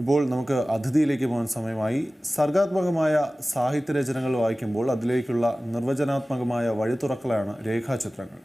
ഇപ്പോൾ നമുക്ക് അതിഥിയിലേക്ക് പോകാൻ സമയമായി. സർഗാത്മകമായ സാഹിത്യ രചനകൾ വായിക്കുമ്പോൾ അതിലേക്കുള്ള നിർവചനാത്മകമായ വഴിത്തുറക്കലാണ് രേഖാചിത്രങ്ങൾ.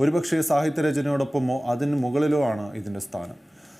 ഒരുപക്ഷെ സാഹിത്യ രചനയോടൊപ്പമോ അതിന് മുകളിലോ ആണ് ഇതിന്റെ സ്ഥാനം.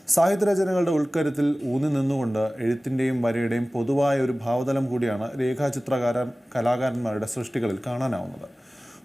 സാഹിത്യ രചനകളുടെ ഉൾക്കരുത്തിൽ ഊന്നി നിന്നുകൊണ്ട് എഴുത്തിന്റെയും വരയുടെയും പൊതുവായ ഒരു ഭാവതലം കൂടിയാണ് രേഖാചിത്രകാരൻ കലാകാരന്മാരുടെ സൃഷ്ടികളിൽ കാണാനാവുന്നത്.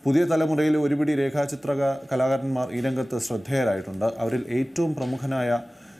പുതിയ തലമുറയിൽ ഒരുപിടി രേഖാചിത്ര കലാകാരന്മാർ ഈ രംഗത്ത് ശ്രദ്ധേയരായിട്ടുണ്ട്. അവരിൽ ഏറ്റവും പ്രമുഖനായ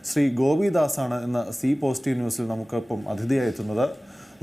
ശ്രീ ഗോപിദാസാണ് ഇന്ന് സി പോസിറ്റീവ് ന്യൂസിൽ നമുക്കിപ്പം അതിഥിയായി എത്തുന്നത്.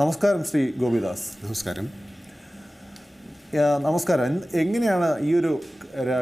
നമസ്കാരം ശ്രീ ഗോപിദാസ്. നമസ്കാരം. നമസ്കാരം. എങ്ങനെയാണ് ഈ ഒരു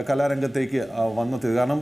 കലാരംഗത്തേക്ക് വന്നെത്തിയത്? കാരണം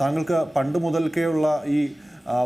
താങ്കൾക്ക് പണ്ട് മുതൽക്കേയുള്ള ഈ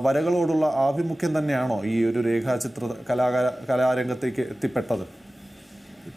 വരകളോടുള്ള ആഭിമുഖ്യം തന്നെയാണോ ഈ ഒരു രേഖാചിത്ര കലാകാര കലാരംഗത്തേക്ക് എത്തിപ്പെട്ടത്?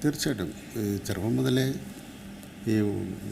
തീർച്ചയായിട്ടും. ചെറുപ്പം മുതലേ ഈ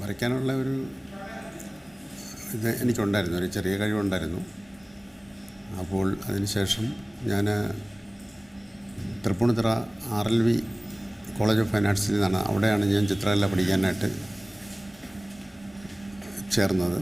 വരയ്ക്കാനുള്ള ഒരു ഇത് എനിക്കുണ്ടായിരുന്നു. ഒരു ചെറിയ കഴിവുണ്ടായിരുന്നു. അപ്പോൾ അതിനുശേഷം ഞാൻ Tripunithura R L V college of fine ആർട്സിൽ നിന്നാണ് അവിടെയാണ് ഞാൻ ചിത്രകല പഠിക്കാനായിട്ട് ചേർന്നത്.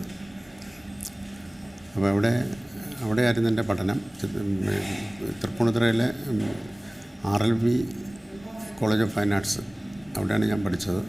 അപ്പോൾ അവിടെ അവിടെയായിരുന്നു എന്റെ പഠനം. തൃപ്പൂണിത്തുറയിലെ R L V college of fine arts അവിടെയാണ് ഞാൻ പഠിച്ചത്.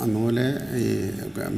അതുപോലെ ഈ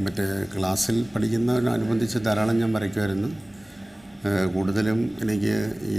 മറ്റേ ക്ലാസ്സിൽ പഠിക്കുന്നതിനനുബന്ധിച്ച് ധാരാളം ഞാൻ വരയ്ക്കുമായിരുന്നു. കൂടുതലും എനിക്ക് ഈ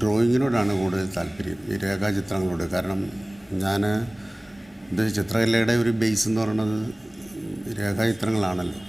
ഡ്രോയിങ്ങിനോടാണ് കൂടുതൽ താല്പര്യം ഈ രേഖാചിത്രങ്ങളോട്. കാരണം ഞാൻ ഇത് ചിത്രകലയുടെ ഒരു ബേസ് എന്ന് പറയുന്നത് രേഖാചിത്രങ്ങളാണല്ലോ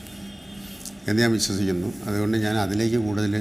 എന്ന് ഞാൻ വിശ്വസിക്കുന്നു. അതുകൊണ്ട് ഞാൻ അതിലേക്ക് കൂടുതൽ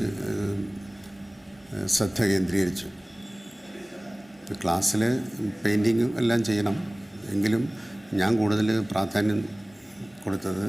ശ്രദ്ധ കേന്ദ്രീകരിച്ചു. ക്ലാസ്സിൽ പെയിന്റിങ് എല്ലാം ചെയ്യണം. എങ്കിലും ഞാൻ കൂടുതൽ പ്രാധാന്യം കൊടുത്തത്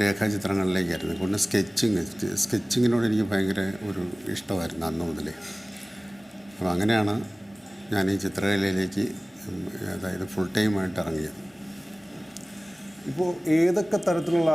രേഖാചിത്രങ്ങളിലേക്കായിരുന്നു. പിന്നെ സ്കെച്ചിങ് സ്കെച്ചിങ്ങിനോട് എനിക്ക് ഭയങ്കര ഒരു ഇഷ്ടമായിരുന്നു അന്ന് മുതലേ. അപ്പോൾ അങ്ങനെയാണ് ഞാൻ ഈ ചിത്രകലയിലേക്ക് അതായത് ഫുൾ ടൈമായിട്ട് ഇറങ്ങിയത്. ഇപ്പോൾ ഏതൊക്കെ തരത്തിലുള്ള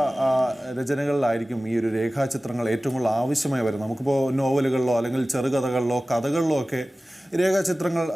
രചനകളിലായിരിക്കും ഈ ഒരു രേഖാചിത്രങ്ങൾ ഏറ്റവും കൂടുതൽ ആവശ്യമായി വരുന്നത്? നമുക്കിപ്പോൾ നോവലുകളിലോ അല്ലെങ്കിൽ ചെറുകഥകളിലോ കഥകളിലോ ഒക്കെ രേഖാചിത്രങ്ങൾ ചിത്രങ്ങൾ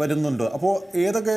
വരുന്നുണ്ട്. അപ്പോൾ ഏതൊക്കെ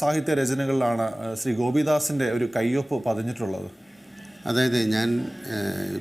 സാഹിത്യ രചനകളിലാണ് ശ്രീ ഗോപിദാസിന്റെ ഒരു കയ്യൊപ്പ് പതിഞ്ഞിട്ടുള്ളത്? അതായത് ഞാൻ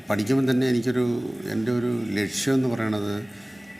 പഠിക്കുമ്പോൾ തന്നെ എനിക്കൊരു എന്റെ ഒരു ലക്ഷ്യം എന്ന് പറയണത്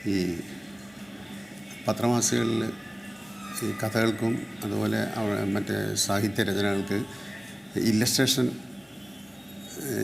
ഈ പത്രമാസികളിൽ ഈ കഥകൾക്കും അതുപോലെ മറ്റേ സാഹിത്യ രചനകൾക്ക് ഇല്ലസ്ട്രേഷൻ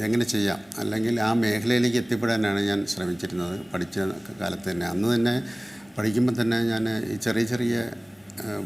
എങ്ങനെ ചെയ്യാം? അല്ലെങ്കിൽ ആ മേഖലയിലേക്ക് എത്തിപ്പെടാനാണ് ഞാൻ ശ്രമിച്ചിരുന്നത് പഠിച്ച കാലത്ത് തന്നെ. അന്ന് തന്നെ പഠിക്കുമ്പോൾ തന്നെ ഞാൻ ഈ ചെറിയ ചെറിയ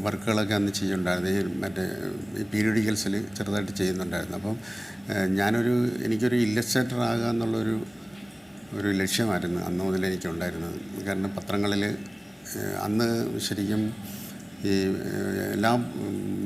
വർക്കുകളൊക്കെ അന്ന് ചെയ്യുന്നുണ്ടായിരുന്നു. മറ്റേ പീരിയഡിക്കൽസിൽ ചെറുതായിട്ട് ചെയ്യുന്നുണ്ടായിരുന്നു. അപ്പം ഞാനൊരു എനിക്കൊരു ഇല്ലസ്ട്രേറ്റർ ആകുക എന്നുള്ളൊരു ഒരു ലക്ഷ്യമായിരുന്നു അന്ന് മുതൽ എനിക്കുണ്ടായിരുന്നത്. കാരണം പത്രങ്ങളിൽ അന്ന് ശരിക്കും ഈ എല്ലാ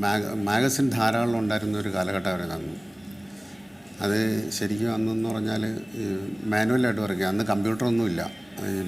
മാഗ മാഗസിൻ ധാരാളം ഉണ്ടായിരുന്ന ഒരു കാലഘട്ടമായിരുന്നു അന്ന്. അത് ശരിക്കും അന്നെന്ന് പറഞ്ഞാൽ മാനുവലായിട്ട് വർക്ക് അന്ന് കമ്പ്യൂട്ടറൊന്നുമില്ല.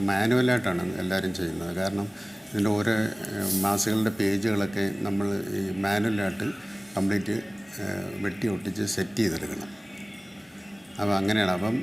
മാനുവലായിട്ടാണ് എല്ലാവരും ചെയ്യുന്നത്. കാരണം ഇതിന്റെ ഓരോ മാസികളുടെ പേജുകളൊക്കെ നമ്മൾ ഈ മാനുവലായിട്ട് കംപ്ലീറ്റ് വെട്ടി ഒട്ടിച്ച് സെറ്റ് ചെയ്തെടുക്കണം. അപ്പോൾ അങ്ങനെയാണ്. അപ്പം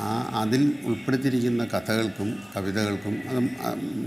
ആ അതിൽ ഉൾപ്പെടുത്തിയിരിക്കുന്ന കഥകൾക്കും കവിതകൾക്കും അത്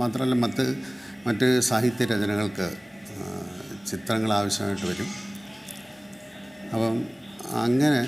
മാത്രമല്ല മറ്റ് മറ്റ് സാഹിത്യ രചനകൾക്ക് ചിത്രങ്ങൾ ആവശ്യമായിട്ട് വരും. അപ്പം അങ്ങനെ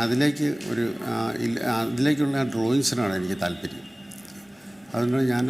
അതിലേക്ക് ഒരു അതിലേക്കുള്ള ഡ്രോയിങ്സിനാണ് എനിക്ക് താല്പര്യം. അതുകൊണ്ട് ഞാൻ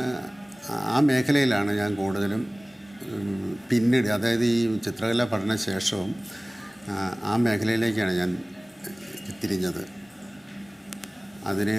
ആ മേഖലയിലാണ് ഞാൻ കൂടുതലും പിന്നീട് അതായത് ഈ ചിത്രകല പഠന ശേഷവും ആ, മേഖലയിലേക്കാണ് ഞാൻ തിരിഞ്ഞത്. അതിന്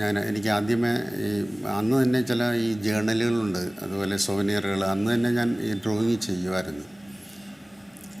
ഞാൻ എനിക്ക് ആദ്യമേ ഈ അന്ന് തന്നെ ചില ഈ ജേണലുകളുണ്ട്. അതുപോലെ സോവനിയറുകൾ അന്ന് തന്നെ ഞാൻ ഈ ഡ്രോയിങ് ചെയ്യുമായിരുന്നു.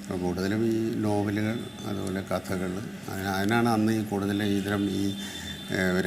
അപ്പോൾ കൂടുതലും ഈ നോവലുകൾ അതുപോലെ കഥകൾ അതിന് അതിനാണ് അന്ന് ഈ കൂടുതലും ഇത്തരം ഈ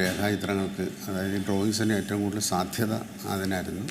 രേഖാചിത്രങ്ങൾക്ക് അതായത് ഡ്രോയിങ്സിന് ഏറ്റവും കൂടുതൽ സാധ്യത അതിനായിരുന്നു.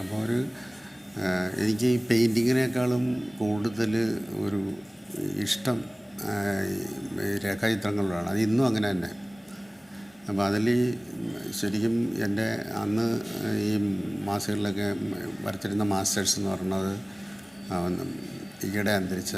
അപ്പോൾ ഒരു എനിക്ക് ഈ പെയിന്റിങ്ങിനേക്കാളും കൂടുതൽ ഒരു ഇഷ്ടം രേഖാചിത്രങ്ങളിലാണ് അത് ഇന്നും അങ്ങനെ തന്നെ. അപ്പോൾ അതിൽ ശരിക്കും എന്റെ അന്ന് ഈ മാസികളിലൊക്കെ വരച്ചിരുന്ന മാസ്റ്റേഴ്സ് എന്ന് പറയുന്നത് ഈയിടെ അന്തരിച്ച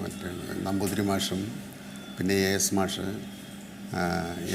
മറ്റേ നമ്പൂതിരി മാഷും പിന്നെ എ എസ് മാഷ്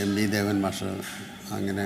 എം വി ദേവൻ മാഷ് അങ്ങനെ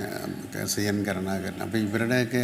സി എൻ കരുണാകരൻ. അപ്പോൾ ഇവരുടെയൊക്കെ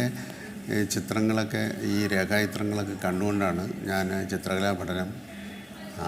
ചിത്രങ്ങളൊക്കെ ഈ രേഖാചിത്രങ്ങളൊക്കെ കണ്ടുകൊണ്ടാണ് ഞാൻ ചിത്രകലാ പഠനം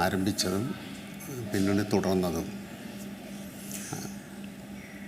ആരംഭിച്ചതും പിന്നീട് തുടർന്നതും.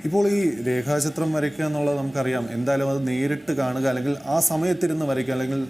ഇപ്പോൾ ഈ രേഖാചിത്രം വരയ്ക്കുക എന്നുള്ളത് നമുക്കറിയാം. എന്തായാലും അത് നേരിട്ട് കാണുക അല്ലെങ്കിൽ ആ സമയത്തിരുന്ന് വരയ്ക്കുക അല്ലെങ്കിൽ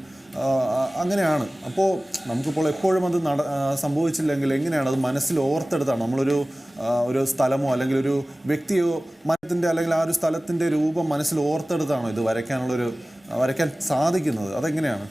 അങ്ങനെയാണ്. അപ്പോൾ നമുക്കിപ്പോൾ എപ്പോഴും അത് നട സംഭവിച്ചില്ലെങ്കിൽ എങ്ങനെയാണ് അത് മനസ്സിൽ ഓർത്തെടുത്താണ്? നമ്മളൊരു ഒരു സ്ഥലമോ അല്ലെങ്കിൽ ഒരു വ്യക്തിയോ മരത്തിന്റെ അല്ലെങ്കിൽ ആ ഒരു സ്ഥലത്തിന്റെ രൂപം മനസ്സിൽ ഓർത്തെടുത്താണോ ഇത് വരയ്ക്കാനുള്ളൊരു വരയ്ക്കാൻ സാധിക്കുന്നത്. അതെങ്ങനെയാണ്?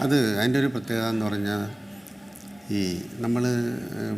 അത് അതിന്റെ ഒരു പ്രത്യേകത എന്ന് പറഞ്ഞാൽ ഈ നമ്മൾ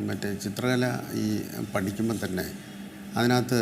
മറ്റേ ചിത്രകല ഈ പഠിക്കുമ്പോൾ തന്നെ അതിനകത്ത്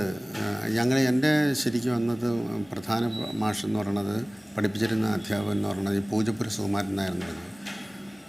ഞങ്ങൾ എന്റെ ശരിക്കും വന്നത് പ്രധാന മാഷ് എന്ന് പറയുന്നത് പഠിപ്പിച്ചിരുന്ന അധ്യാപകൻ എന്ന് പറയുന്നത് ഈ പൂജപ്പുര സുകുമാരൻ എന്നായിരുന്നു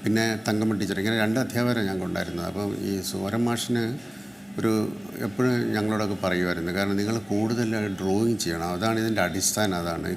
പിന്നെ തങ്കമ്മ ടീച്ചർ ഇങ്ങനെ രണ്ട് അധ്യാപകരാണ് ഞങ്ങൾക്ക് ഉണ്ടായിരുന്നത്. അപ്പം ഈ സുവരം മാഷിന് ഒരു എപ്പോഴും ഞങ്ങളോടൊക്കെ പറയുമായിരുന്നു കാരണം നിങ്ങൾ കൂടുതൽ ഡ്രോയിങ് ചെയ്യണം. അതാണ് ഇതിന്റെ അടിസ്ഥാനം അതാണ്.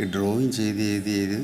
ഈ ഡ്രോയിങ് ചെയ്ത് ചെയ്ത് ചെയ്ത്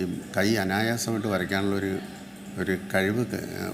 ഈ കൈ അനായാസമായിട്ട് വരയ്ക്കാനുള്ളൊരു ഒരു കഴിവ്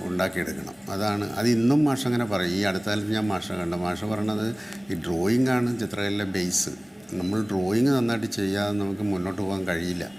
ഉണ്ടാക്കിയെടുക്കണം. അതാണ്. അത് ഇന്നും മാഷ് അങ്ങനെ പറയും. ഈ അടുത്ത കാലത്ത് ഞാൻ മാഷ കണ്ട. മാഷ പറഞ്ഞത് ഈ ഡ്രോയിങ് ആണ് ചിത്രകലയിലെ ബേസ് നമ്മൾ ഡ്രോയിങ് നന്നായിട്ട് ചെയ്യാതെ നമുക്ക് മുന്നോട്ട് പോകാൻ കഴിയില്ല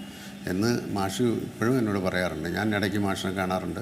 എന്ന് മാഷ് ഇപ്പോഴും എന്നോട് പറയാറുണ്ട്. ഞാൻ ഇടയ്ക്ക് മാഷിനെ കാണാറുണ്ട്.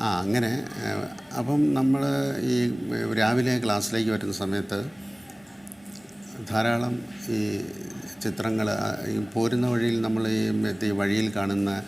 ആ അങ്ങനെ അപ്പം നമ്മൾ ഈ രാവിലെ ക്ലാസ്സിലേക്ക് വരുന്ന സമയത്ത് ധാരാളം ഈ ചിത്രങ്ങൾ പോരുന്ന വഴിയിൽ നമ്മൾ ഈ വഴിയിൽ കാണുന്ന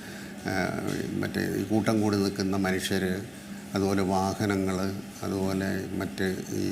മറ്റേ കൂട്ടം കൂടി നിൽക്കുന്ന മനുഷ്യർ അതുപോലെ വാഹനങ്ങൾ അതുപോലെ മറ്റ് ഈ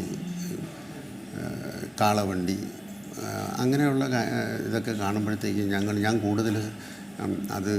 കാളവണ്ടി അങ്ങനെയുള്ള ഇതൊക്കെ കാണുമ്പോഴത്തേക്ക് ഞങ്ങൾ ഞാൻ കൂടുതൽ അത്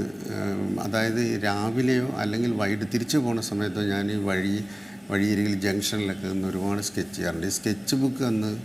അതായത് രാവിലെയോ അല്ലെങ്കിൽ വൈകിട്ട് തിരിച്ചു പോകുന്ന സമയത്തോ ഞാൻ ഈ വഴി വഴിയരികിൽ ജംഗ്ഷനിലൊക്കെ നിന്ന് ഒരുപാട് സ്കെച്ച് ചെയ്യാറുണ്ട്. ഈ സ്കെച്ച് ബുക്ക് അന്ന്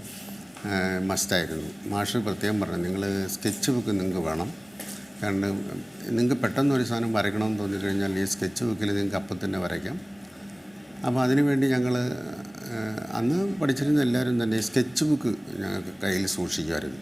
മസ്റ്റായിരുന്നു. മാഷ് പ്രത്യേകം പറഞ്ഞു നിങ്ങൾ സ്കെച്ച് ബുക്ക് നിങ്ങൾക്ക് വേണം. കാരണം നിങ്ങൾക്ക് പെട്ടെന്ന് ഒരു സാധനം വരയ്ക്കണമെന്ന് തോന്നിക്കഴിഞ്ഞാൽ ഈ സ്കെച്ച് ബുക്കിൽ നിങ്ങൾക്ക് അപ്പം തന്നെ വരയ്ക്കാം. അപ്പോൾ അതിനുവേണ്ടി ഞങ്ങൾ അന്ന് പഠിച്ചിരുന്ന എല്ലാവരും തന്നെ സ്കെച്ച് ബുക്ക് ഞങ്ങൾക്ക് കയ്യിൽ സൂക്ഷിക്കുമായിരുന്നു.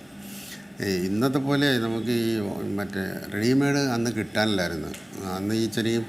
ഇന്നത്തെ പോലെ നമുക്ക് ഈ മറ്റേ റെഡിമെയ്ഡ് അന്ന് കിട്ടാനില്ലായിരുന്നു. അന്ന് ഈ ചെറിയ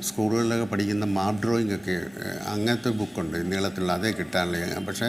സ്കൂളുകളിലൊക്കെ പഠിക്കുന്ന മാപ്പ് ഡ്രോയിങ് ഒക്കെ അങ്ങനത്തെ ബുക്കുണ്ട് നീളത്തിലുള്ള അതേ കിട്ടാനില്ല. പക്ഷേ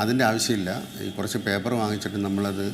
അതിന്റെ ആവശ്യമില്ല. ഈ കുറച്ച് പേപ്പർ വാങ്ങിച്ചിട്ട് നമ്മളത്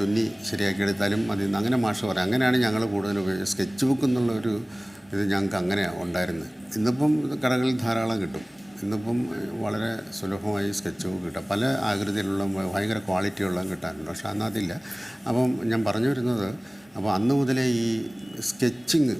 തുന്നി ശരിയാക്കി എടുത്താലും അതിൽ നിന്ന് അങ്ങനെ മാഷ് പറയാം. അങ്ങനെയാണ് ഞങ്ങൾ കൂടുതൽ ഉപയോഗിച്ചത് സ്കെച്ച് ബുക്ക് എന്നുള്ള ഒരു ഇത് ഞങ്ങൾക്ക് അങ്ങനെയാണ് ഉണ്ടായിരുന്നത്. ഇന്നിപ്പം കടകളിൽ ധാരാളം കിട്ടും. ഇന്നിപ്പം വളരെ സുലഭമായി സ്കെച്ച് ബുക്ക് കിട്ടാം. പല ആകൃതിയിലുള്ള ഭയങ്കര ക്വാളിറ്റിയുള്ള കിട്ടാനുണ്ട് പക്ഷെ അന്ന് അതില്ല. അപ്പം ഞാൻ പറഞ്ഞു വരുന്നത് അപ്പോൾ അന്ന് മുതലേ ഈ സ്കെച്ചിങ്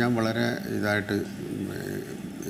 ഞാൻ വളരെ ഇതായിട്ട്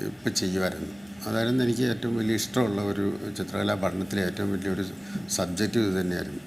ഇപ്പം ചെയ്യുമായിരുന്നു. അതായിരുന്നു എനിക്ക് ഏറ്റവും വലിയ ഇഷ്ടമുള്ള ഒരു ചിത്രകലാ പഠനത്തിലെ ഏറ്റവും വലിയൊരു സബ്ജക്റ്റ് ഇത് തന്നെയായിരുന്നു.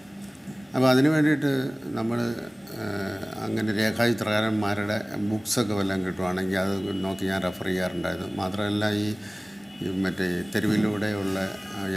അപ്പോൾ അതിന് വേണ്ടിയിട്ട് നമ്മൾ അങ്ങനെ രേഖാചിത്രകാരന്മാരുടെ ബുക്സൊക്കെ വല്ലതും കിട്ടുവാണെങ്കിൽ അത് നോക്കി ഞാൻ റെഫർ ചെയ്യാറുണ്ടായിരുന്നു. മാത്രമല്ല ഈ മറ്റേ തെരുവിലൂടെയുള്ള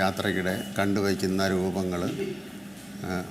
യാത്രയ്ക്കിടെ കണ്ടുവയ്ക്കുന്ന രൂപങ്ങൾ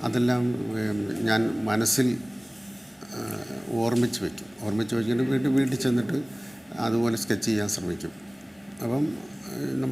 അതെല്ലാം ഞാൻ മനസ്സിൽ ഓർമ്മിച്ച് വയ്ക്കും. ഓർമ്മിച്ച് വെച്ചിട്ട് വീട്ടിൽ വീട്ടിൽ ചെന്നിട്ട് അതുപോലെ സ്കെച്ച് ചെയ്യാൻ ശ്രമിക്കും. അപ്പം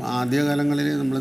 ആദ്യകാലങ്ങളിൽ നമ്മൾ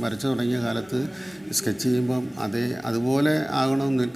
വരച്ചു തുടങ്ങിയ കാലത്ത് സ്കെച്ച് ചെയ്യുമ്പം അതേ അതുപോലെ ആകണമെന്ന്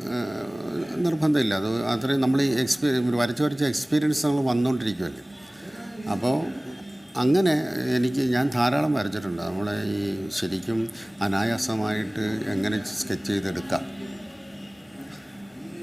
നിർബന്ധമില്ല. അത് അത്രയും നമ്മൾ ഈ എക്സ്പീരിയൻ വരച്ച് വരച്ച എക്സ്പീരിയൻസ് നമ്മൾ വന്നുകൊണ്ടിരിക്കുമല്ലേ അപ്പോൾ അങ്ങനെ എനിക്ക് ഞാൻ ധാരാളം വരച്ചിട്ടുണ്ട്. നമ്മളെ ഈ ശരിക്കും അനായാസമായിട്ട് എങ്ങനെ സ്കെച്ച് ചെയ്തെടുക്കാം.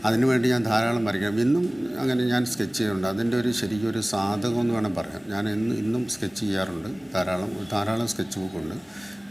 അതിനുവേണ്ടി ഞാൻ ധാരാളം വരയ്ക്കണം ഇന്നും അങ്ങനെ ഞാൻ സ്കെച്ച് ചെയ്യുന്നുണ്ട്. അതിന്റെ ഒരു ശരിക്കും ഒരു സാധകം എന്ന് വേണം പറയാം ഞാൻ ഇന്ന് ഇന്നും സ്കെച്ച് ചെയ്യാറുണ്ട്. ധാരാളം ധാരാളം സ്കെച്ച് ബുക്കുണ്ട്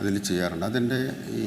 അതിൽ ചെയ്യാറുണ്ട്. അതെന്റെ ഈ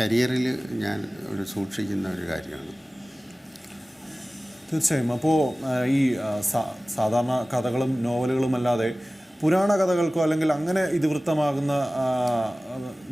കരിയറിൽ ഞാൻ ഒരു സൂക്ഷിക്കുന്ന ഒരു കാര്യമാണ്. തീർച്ചയായും. അപ്പോൾ ഈ സാധാരണ കഥകളും നോവലുകളും അല്ലാതെ പുരാണ കഥകൾക്കോ അല്ലെങ്കിൽ അങ്ങനെ ഇതിവൃത്തമാകുന്ന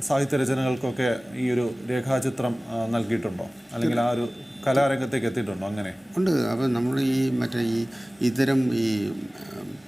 സാഹിത്യ രചനകൾക്കൊക്കെ ഈ ഒരു രേഖാചിത്രം നൽകിയിട്ടുണ്ടോ? അല്ലെങ്കിൽ ആ ഒരു കലാരംഗത്തേക്ക് എത്തിയിട്ടുണ്ടോ അങ്ങനെ? ഉണ്ട്. അപ്പോൾ നമ്മൾ ഈ മറ്റേ ഈ ഇത്തരം ഈ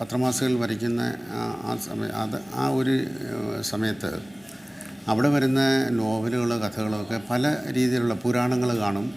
പത്രമാസികകൾ വരയ്ക്കുന്ന ആ- സമയ അത് ആ ഒരു സമയത്ത് അവിടെ വരുന്ന നോവലുകളോ കഥകളോ ഒക്കെ പല രീതിയിലുള്ള പുരാണങ്ങൾ കാണും.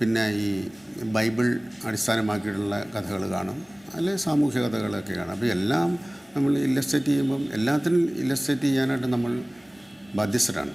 പിന്നെ ഈ ബൈബിൾ അടിസ്ഥാനമാക്കിയിട്ടുള്ള കഥകൾ കാണും. അല്ലെങ്കിൽ സാമൂഹ്യ കഥകളൊക്കെ കാണും. അപ്പോൾ എല്ലാം നമ്മൾ ഇല്ലസ്ട്രേറ്റ് ചെയ്യുമ്പം എല്ലാത്തിനും ഇല്ലസ്ട്രേറ്റ് ചെയ്യാനായിട്ട് നമ്മൾ ബാധ്യസ്ഥരാണ്.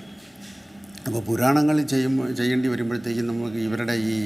അപ്പോൾ പുരാണങ്ങൾ ചെയ്യുമ്പോൾ ചെയ്യേണ്ടി വരുമ്പോഴത്തേക്കും നമുക്ക് ഇവരുടെ ഈ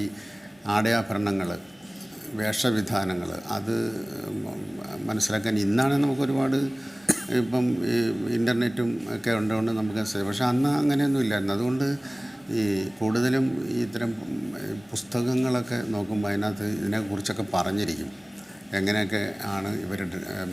ആടയാഭരണങ്ങൾ വേഷവിധാനങ്ങൾ അത് മനസ്സിലാക്കാൻ ഇന്നാണ് നമുക്ക് ഒരുപാട് ഇപ്പം ഇന്റർനെറ്റും ഒക്കെ ഉണ്ടോണ്ട് നമുക്ക് പക്ഷെ അന്ന് അങ്ങനെയൊന്നും ഇല്ലായിരുന്നു. അതുകൊണ്ട് ഈ കൂടുതലും ഇത്തരം പുസ്തകങ്ങളൊക്കെ നോക്കുമ്പോൾ അതിനകത്ത് ഇതിനെക്കുറിച്ചൊക്കെ പറഞ്ഞിരിക്കും. എങ്ങനെയൊക്കെ ആണ് ഇവർ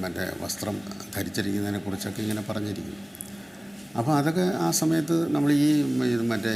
മറ്റേ വസ്ത്രം ധരിച്ചിരിക്കുന്നതിനെ കുറിച്ചൊക്കെ ഇങ്ങനെ പറഞ്ഞിരിക്കും അപ്പോൾ അതൊക്കെ ആ സമയത്ത് നമ്മൾ ഈ മറ്റേ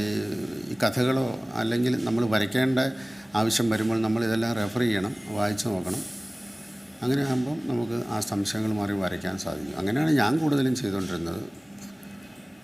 ഈ കഥകളോ അല്ലെങ്കിൽ നമ്മൾ വരയ്ക്കേണ്ട ആവശ്യം വരുമ്പോൾ നമ്മൾ ഇതെല്ലാം റെഫർ ചെയ്യണം വായിച്ചു നോക്കണം. അങ്ങനെ ആകുമ്പം നമുക്ക് ആ സംശയങ്ങൾ മാറി വരയ്ക്കാൻ സാധിക്കും. അങ്ങനെയാണ് ഞാൻ കൂടുതലും ചെയ്തുകൊണ്ടിരുന്നത്.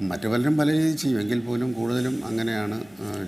മറ്റു പലരും പല രീതിയിൽ ചെയ്യും. എങ്കിൽ പോലും കൂടുതലും അങ്ങനെയാണ്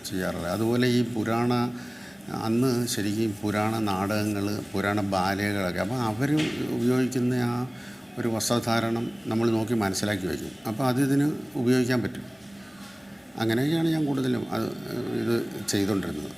ചെയ്യാറുള്ളത്. അതുപോലെ ഈ പുരാണ അന്ന് ശരിക്കും പുരാണ നാടകങ്ങൾ പുരാണ ബാലകളൊക്കെ അപ്പോൾ അവർ ഉപയോഗിക്കുന്ന ആ ഒരു വസ്ത്രധാരണം നമ്മൾ നോക്കി മനസ്സിലാക്കി വയ്ക്കും. അപ്പോൾ അത് ഇതിന് ഉപയോഗിക്കാൻ പറ്റും. അങ്ങനെയൊക്കെയാണ് ഞാൻ കൂടുതലും അത് ഇത് ചെയ്തുകൊണ്ടിരുന്നത്.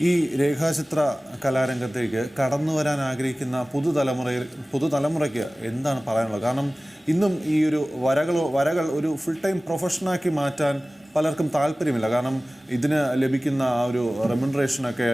ഈ രേഖാചിത്ര കലാരംഗത്തേക്ക് കടന്നു വരാൻ ആഗ്രഹിക്കുന്ന പുതുതലമുറയിൽ പുതുതലമുറയ്ക്ക് എന്താണ് പറയാനുള്ളത്? കാരണം ഇന്നും ഈ ഒരു വരകളോ വരകൾ ഒരു ഫുൾ ടൈം പ്രൊഫഷനാക്കി മാറ്റാൻ പലർക്കും താല്പര്യമില്ല. കാരണം ഇതിന് ലഭിക്കുന്ന ആ ഒരു റെമുനറേഷനൊക്കെ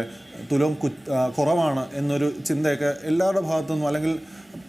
തുലവും കു കുറവാണ് എന്നൊരു ചിന്തയൊക്കെ എല്ലാവരുടെ ഭാഗത്തുനിന്നും അല്ലെങ്കിൽ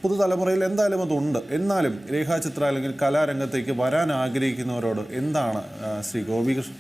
പുതുതലമുറയിൽ എന്തായാലും അതുണ്ട്. എന്നാലും രേഖാചിത്ര അല്ലെങ്കിൽ കലാരംഗത്തേക്ക് വരാൻ ആഗ്രഹിക്കുന്നവരോട് എന്താണ് ശ്രീ ഗോപികൃഷ്ണ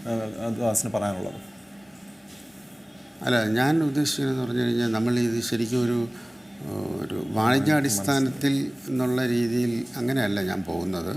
ദാസിന് പറയാനുള്ളത്? അല്ല ഞാൻ ഉദ്ദേശിക്കുന്നത് പറഞ്ഞു കഴിഞ്ഞാൽ നമ്മൾ ഇത് ശരിക്കും ഒരു ഒരു വാണിജ്യാടിസ്ഥാനത്തിൽ എന്നുള്ള രീതിയിൽ അങ്ങനെയല്ല ഞാൻ പോകുന്നത്.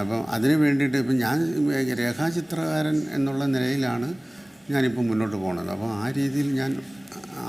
അപ്പം അതിന് വേണ്ടിയിട്ട് ഇപ്പം ഞാൻ രേഖാചിത്രകാരൻ എന്നുള്ള നിലയിലാണ് ഞാനിപ്പോൾ മുന്നോട്ട് പോകുന്നത് അപ്പോൾ ആ രീതിയിൽ ഞാൻ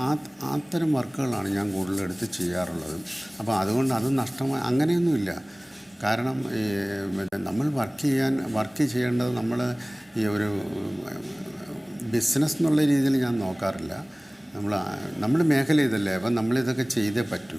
ആ അത്തരം വർക്കുകളാണ് ഞാൻ കൂടുതലെടുത്ത് ചെയ്യാറുള്ളത്. അപ്പോൾ അതുകൊണ്ട് അത് നഷ്ടമായി അങ്ങനെയൊന്നുമില്ല. കാരണം ഈ നമ്മൾ വർക്ക് ചെയ്യാൻ വർക്ക് ചെയ്യേണ്ടത് നമ്മൾ ഈ ഒരു ബിസിനസ് എന്നുള്ള രീതിയിൽ ഞാൻ നോക്കാറില്ല. നമ്മൾ നമ്മുടെ മേഖല ഇതല്ലേ? അപ്പം നമ്മളിതൊക്കെ ചെയ്തേ പറ്റൂ.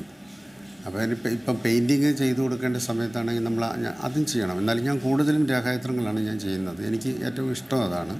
അപ്പോൾ ഇപ്പം ഇപ്പം പെയിന്റിങ് ചെയ്തു കൊടുക്കേണ്ട സമയത്താണെങ്കിൽ നമ്മൾ അതും ചെയ്യണം. എന്നാലും ഞാൻ കൂടുതലും രേഖാചിത്രങ്ങളാണ് ഞാൻ ചെയ്യുന്നത്. എനിക്ക് ഏറ്റവും ഇഷ്ടം അതാണ്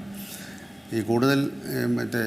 ഈ കൂടുതൽ മറ്റേ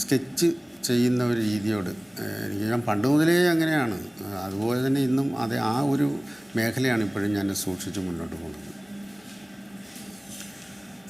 സ്കെച്ച് ചെയ്യുന്ന ഒരു രീതിയോട് എനിക്ക് ഞാൻ പണ്ട് മുതലേ അങ്ങനെയാണ്. അതുപോലെ തന്നെ ഇന്നും അതേ ആ ഒരു മേഖലയാണ് ഇപ്പോഴും ഞാൻ സൂക്ഷിച്ച് മുന്നോട്ട് പോകുന്നത്.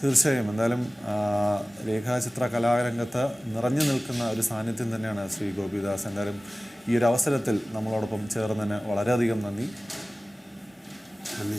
തീർച്ചയായും. എന്തായാലും രേഖാചിത്ര കലാരംഗത്ത് നിറഞ്ഞു നിൽക്കുന്ന ഒരു സാന്നിധ്യം തന്നെയാണ് ശ്രീ ഗോപിദാസ്. എന്തായാലും ഈ ഒരു അവസരത്തിൽ നമ്മളോടൊപ്പം ചേർന്നതിന് വളരെയധികം നന്ദി.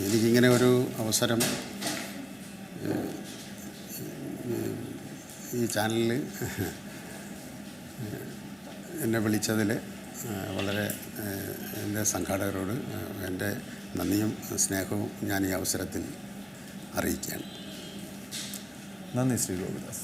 എനിക്കിങ്ങനെ ഒരു അവസരം ഈ ചാനലിൽ എന്നെ വിളിച്ചതിൽ വളരെ എന്റെ സംഘാടകരോട് എന്റെ നന്ദിയും സ്നേഹവും ഞാൻ ഈ അവസരത്തിൽ അറിയിക്കുകയാണ്. നന്ദി ശ്രീ ഗോപിദാസ്.